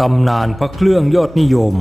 ตำนานพระเครื่องยอดนิยม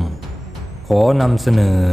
ขอนำเสนอ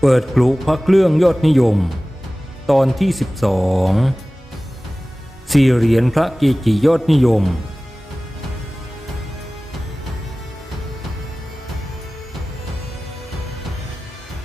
เปิดกลุพระเครื่องยอดนิยม ตอนที่ 12สี่เหรียญพระเกจิยอดนิยม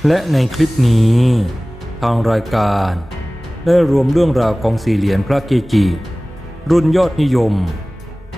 และในคลิปนี้ ทางรายการ ได้รวมเรื่องราวของสี่เหรียญพระเกจิ รุ่นยอดนิยม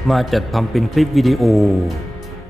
มาจัดทำเป็นคลิปวิดีโอ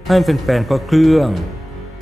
ให้แฟนๆพระเครื่อง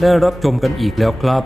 ได้รับชมกันอีกแล้วครับ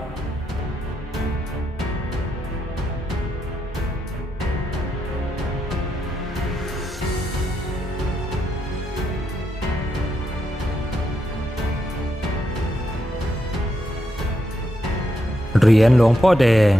เหรียญหลวงพ่อแดง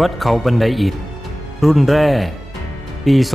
วัดเขาบันไดอิฐ รุ่นแรก ปี 2503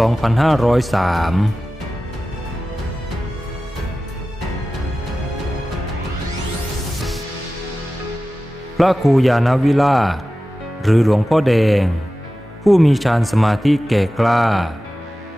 พระครูยานวิลาหรือหลวงพ่อแดง ผู้มีฌานสมาธิแก่กล้า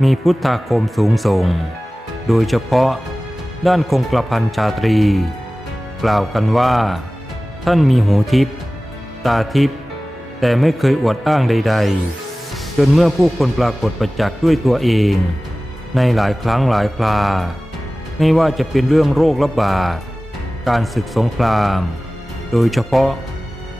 มีพุทธาคมสูงส่ง โดยเฉพาะด้านคงกระพันชาตรี กล่าวกันว่า ท่านมีหูทิพย์ตาทิพย์แต่ไม่เคยอวดอ้างใด ๆ จนเมื่อผู้คนปรากฏประจักษ์ด้วยตัวเอง ในหลายครั้งหลายครา ไม่ว่าจะเป็นเรื่องโรคระบาด การศึกสงคราม โดยเฉพาะ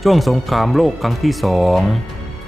ช่วงสงครามโลกครั้งที่สอง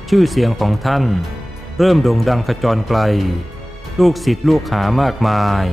ชื่อเสียงของท่าน เริ่มโด่งดังขจรไกล ลูกศิษย์ลูกหามากมาย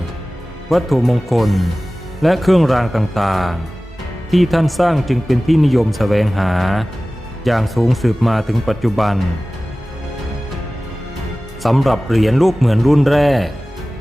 วัตถุมงคลและเครื่องรางต่างๆ ที่ท่านสร้างจึงเป็นที่นิยมแสวงหา อย่างสูงสืบมาถึงปัจจุบัน สำหรับเหรียญรูปเหมือนรุ่นแรก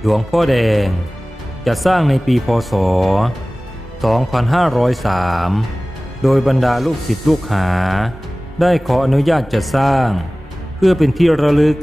หลวงพ่อแดง จะสร้างในปีพศ 2503 โดยบรรดาลูกศิษย์ลูกหา ได้ขออนุญาตจะสร้าง เพื่อเป็นที่ระลึก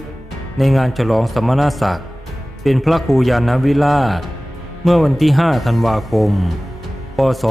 ในงานฉลองสมณศักดิ์ เป็นพระครูยานวิราช เมื่อวันที่ 5 ธันวาคม พศ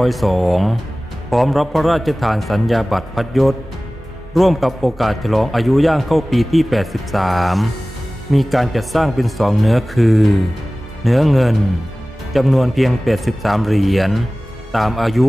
2502 พร้อมรับพระราชทานสัญญาบัตรพัดยศ ร่วมกับโอกาสฉลองอายุย่างเข้าปีที่ 83 มีการจัดสร้างเป็นสองเนื้อคือ เนื้อเงินจำนวนเพียง 83 เหรียญตามอายุ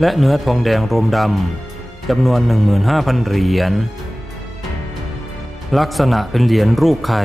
และเนื้อทองแดงรมดำจำนวน 15,000 เหรียญลักษณะเป็นเหรียญรูปไข่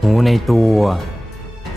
หูในตัว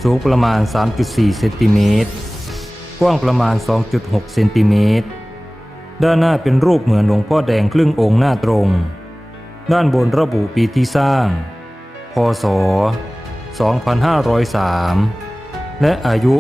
สูงประมาณ 3.4 เซนติเมตร กว้างประมาณ 2.6 เซนติเมตร ด้านหน้าเป็นรูปเหมือนหลวงพ่อแดงครึ่งองค์หน้าตรง ด้านบนระบุปีที่สร้าง พศ 2503 และอายุ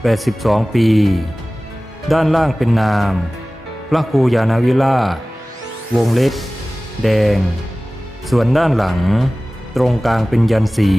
82 ปี ด้านล่างเป็นนาม พระครูยานาวิลาวงเล็บ แดง ส่วนด้านหลัง ตรงกลางเป็นยันสี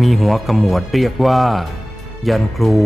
มีหัวขมวดเรียกว่า ยันครู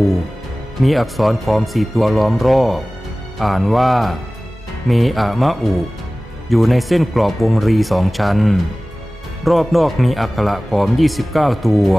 มีอักษรพร้อมสี่ตัวล้อมรอบ อ่านว่า เมอะมะอุ อยู่ในเส้นกรอบวงรีสองชั้น รอบนอกมีอักขระขอม 29 ตัว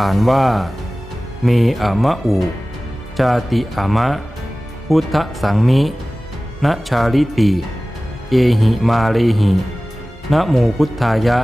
อ่านว่า เมอะมะอุ ชาติอะมะ พุทธสังมิณชาลิติ เอหิมาเลหินะโมพุทธายะ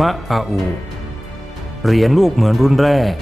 มะอาอุ เหรียญรูปเหมือนรุ่นแรก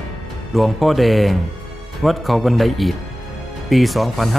หลวงพ่อแดง วัดเขาบันไดอิฐ ปี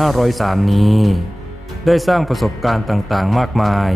2503 นี้ ได้สร้างประสบการณ์ต่างๆ มากมาย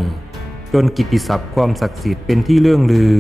จนกิตติศัพท์ความศักดิ์สิทธิ์เป็นที่เลื่องลือ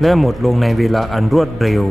และหมดลงในเวลาอันรวดเร็ว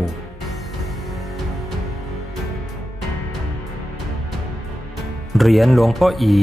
เหรียญหลวงพ่ออี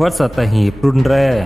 วัดสัตหีบรุ่นแรก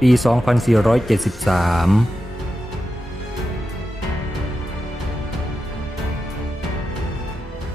ปี 2473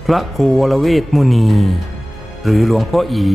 พระครูวรเวทมุนี หรือหลวงพ่ออี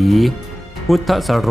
พุทธสโร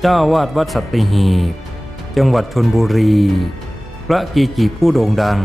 เจ้าวาดวัดสัตหีบ จังหวัดชนบุรี พระกีจิผู้โด่งดัง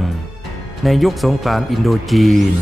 ในยุคสงครามอินโดจีน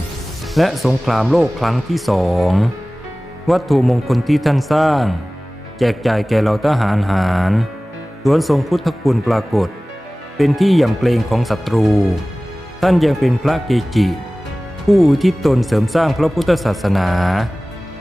และสงครามโลกครั้งที่สองวัตถุมงคลที่ท่านสร้าง แจกจ่ายแก่เหล่าทหารหารล้วนทรงพุทธคุณปรากฏ เป็นที่ยำเกรงของศัตรู ท่านยังเป็นพระเกจิ ผู้ทิศตนเสริมสร้างพระพุทธศาสนา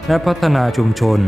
และพัฒนาชุมชน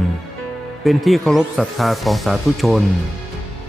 เป็นที่เคารพศรัทธาของสาธุชน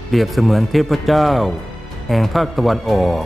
เปรียบเสมือนเทพเจ้า แห่งภาคตะวันออก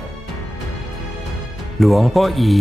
หลวงพ่ออี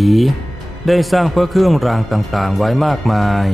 ได้สร้างพระเครื่องรางต่างๆ ไว้มากมาย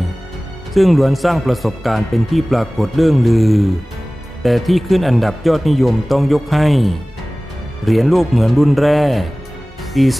ซึ่งล้วนสร้างประสบการณ์เป็นที่ปรากฏเรื่องลือ แต่ที่ขึ้นอันดับยอดนิยมต้องยกให้ เหรียญรูปเหมือนรุ่นแรกปี 2473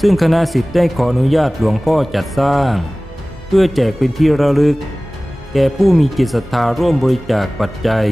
ซึ่งคณะสิทธิ์ได้ขออนุญาตหลวงพ่อจัดสร้าง เพื่อแจกเป็นที่ระลึก แก่ผู้มีจิตศรัทธาร่วมบริจาคปัจจัย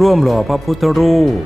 ร่วมหล่อพระพุทธรูป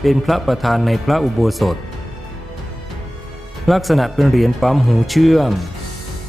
เป็นพระประธานในพระอุโบสถ ลักษณะเป็นเหรียญปั๊มหูเชื่อม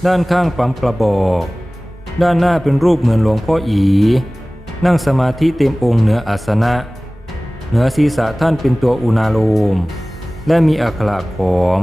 ด้านข้างปั๊มกระบอก ด้านหน้าเป็นรูปเหมือนหลวงพ่ออี นั่งสมาธิเต็มองค์เหนืออาสนะ เหนือศีรษะท่านเป็นตัวอุณาโลม และมีอักขระขอม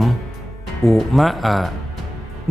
อุมะอะ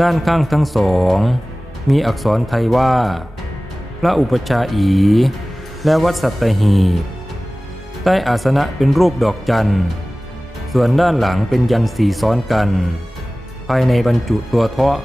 ด้านข้างทั้งสอง มีอักษรไทยว่า พระอุปชาอี และวัดสัตหีบใต้อาสนะเป็นรูปดอกจันทร์ ส่วนด้านหลังเป็นยันสีซ้อนกัน ภายในบรรจุตัวเทาะ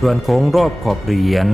ส่วนโค้งรอบขอบเหรียญ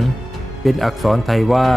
เป็นอักษรไทยว่า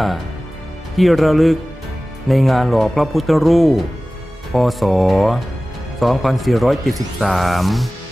ที่ระลึกในงานหล่อพระพุทธรูป พศ 2473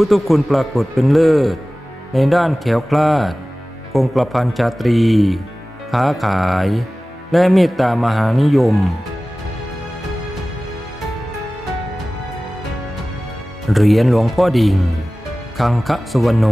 พุทธคุณปรากฏเป็นเลิศ ในด้านแขวคลาด คงประพันธ์ชาตรี ค้าขาย และเมตตามหานิยม เหรียญหลวงพ่อดิ่ง คังคะสุวรรณโน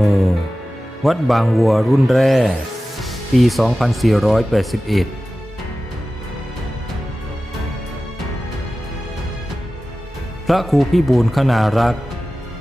วัดบางวัวรุ่นแรก ปี 2481พระครูพิบูลคณารักษ์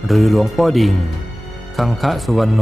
หรือหลวงพ่อดิ่ง คังคะสุวรรณโน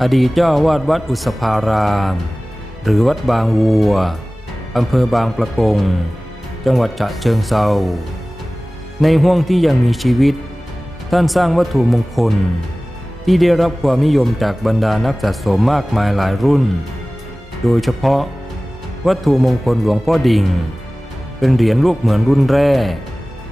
อดีตเจ้าวาดวัดอุสภาราม หรือวัดบางวัวอำเภอบางประกง จังหวัดฉะเชิงเซาในห่วงที่ยังมีชีวิต ท่านสร้างวัตถุมงคล ที่ได้รับความนิยมจากบรรดานักสะสมมากมายหลายรุ่น โดยเฉพาะ วัตถุมงคลหลวงพ่อดิ่ง เป็นเหรียญรูปเหมือนรุ่นแรก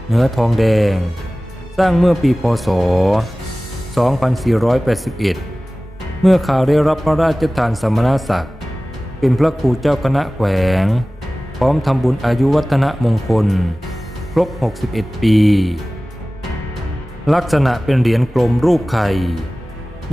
เนื้อทองแดง สร้างเมื่อปีพศ 2481 เมื่อข่าวได้รับพระราชทานสมณศักดิ์ เป็นพระครูเจ้าคณะแขวง พร้อมทำบุญอายุวัฒนมงคล ครบ 61 ปี ลักษณะเป็นเหรียญกลมรูปไข่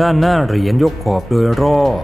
ด้านหน้าเหรียญยกขอบโดยรอบ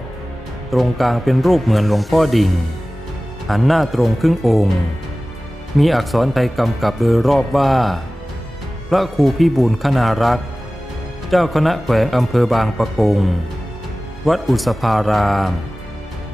ตรงกลางเป็นรูปเหมือนหลวงพ่อดิ่ง หันหน้าตรงครึ่งองค์ มีอักษรไทยกำกับโดยรอบว่า ระครูพิบูลคณารักษ์ เจ้าคณะแขวงอำเภอบางปะกง วัดอุสภาราม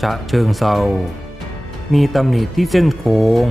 ฉะเชิงเซามีตำหนิที่เส้นโค้ง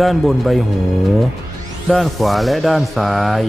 ด้านบนใบหู ด้านขวาและด้านซ้าย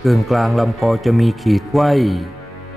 เกิงกลางลำคอจะมีขีดไว้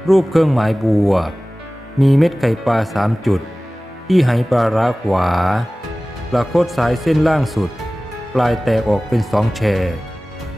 รูปเครื่องหมายบวก มีเม็ดไข่ปลาสามจุด ที่ไหปลาร้าขวาประโคตซ้ายเส้นล่างสุด ปลายแตกออกเป็นสองแฉก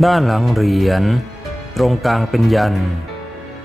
ด้านหลังเหรียญ ตรงกลางเป็นยัน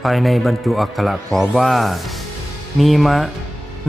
ภายในบรรจุอักขระขอว่า มีมะ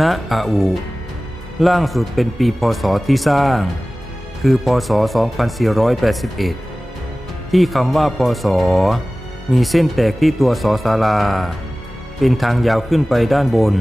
นะอาอุล่างสุดเป็นปีพศที่สร้าง คือพศ 2481 ที่คำว่าพศ มีเส้นแตกที่ตัวสอศาลา เป็นทางยาวขึ้นไปด้านบน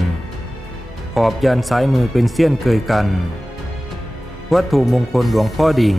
ขอบยันซ้ายมือเป็นเสี้ยนเกยกัน วัตถุมงคลหลวงพ่อดิ่ง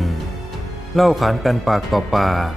เล่าขานกันปากต่อปาก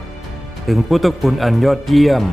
ถึงพุทธคุณอันยอดเยี่ยม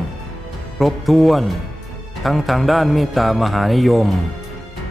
ครบถ้วน ทั้งทางด้านเมตตามหานิยม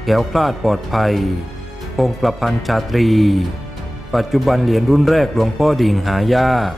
แขวคลาดปลอดภัย คงประพันธ์ชาตรี ปัจจุบันเหรียญรุ่นแรกหลวงพ่อดิ่งหายาก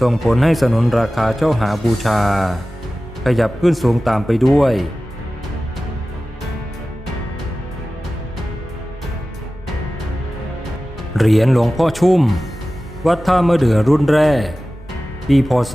ส่งผลให้สนุนราคาเช่าหาบูชา ขยับขึ้นสูงตามไปด้วยเหรียญหลวงพ่อชุ่ม วัดท่ามะเดื่อรุ่นแรก ปีพศ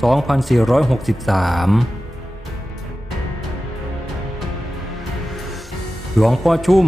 2463 หลวงพ่อชุ่ม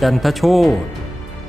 จันทโชต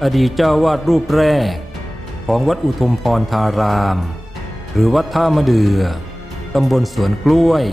อดีตเจ้าวาดรูปแรก ของวัดอุทุมพรธาราม หรือวัดท่ามะเดือตำบลสวนกล้วย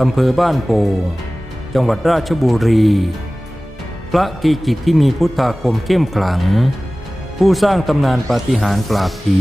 อำเภอบ้านโป่ง จังหวัดราชบุรี พระกีจิตที่มีพุทธาคมเข้มขลัง ผู้สร้างตำนานปาฏิหาริย์ปราบผี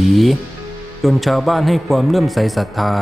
จนชาวบ้านให้ความเลื่อมใสศรัทธา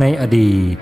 ในอดีต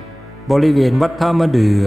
บริเวณวัดท่ามะเดือ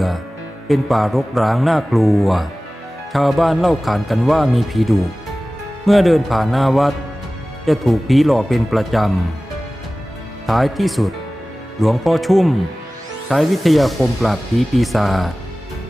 เป็นป่ารกร้างน่ากลัว ชาวบ้านเล่าขานกันว่ามีผีดุเมื่อเดินผ่านหน้าวัด จะถูกผีหลอกเป็นประจำ ท้ายที่สุด หลวงพ่อชุ่ม ใช้วิทยาคมปราบผีปีศาจ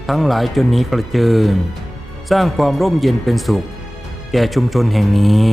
ทั้งหลายจนหนี้กระเจิง สร้างความร่มเย็นเป็นสุข แก่ชุมชนแห่งนี้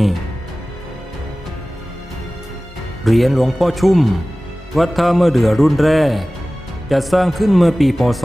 เหรียญหลวงพ่อชุ่ม วัดท่าเมื่อเดือรุ่นแรก จัดสร้างขึ้นเมื่อปีพศ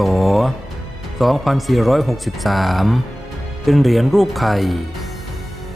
2463 เป็นเหรียญรูปไข่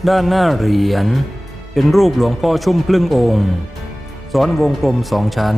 ด้านหน้าเหรียญเป็นรูปหลวงพ่อชุ่มครึ่งองค์ซ้อนวงกลมสองชั้น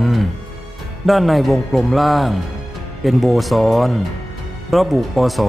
ด้านในวงกลมล่าง เป็นโบซ้อน ระบุพศ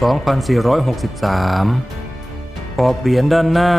2463 ขอบเหรียญด้านหน้า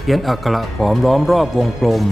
เขียนอักขระขอมล้อมรอบวงกลม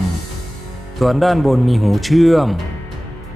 ส่วนด้านบนมีหูเชื่อม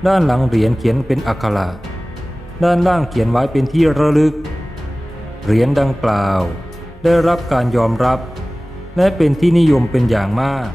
ด้านหลังเหรียญเขียนเป็นอักขระ ด้านล่างเขียนไว้เป็นที่ระลึก เหรียญดังกล่าว ได้รับการยอมรับ และเป็นที่นิยมเป็นอย่างมาก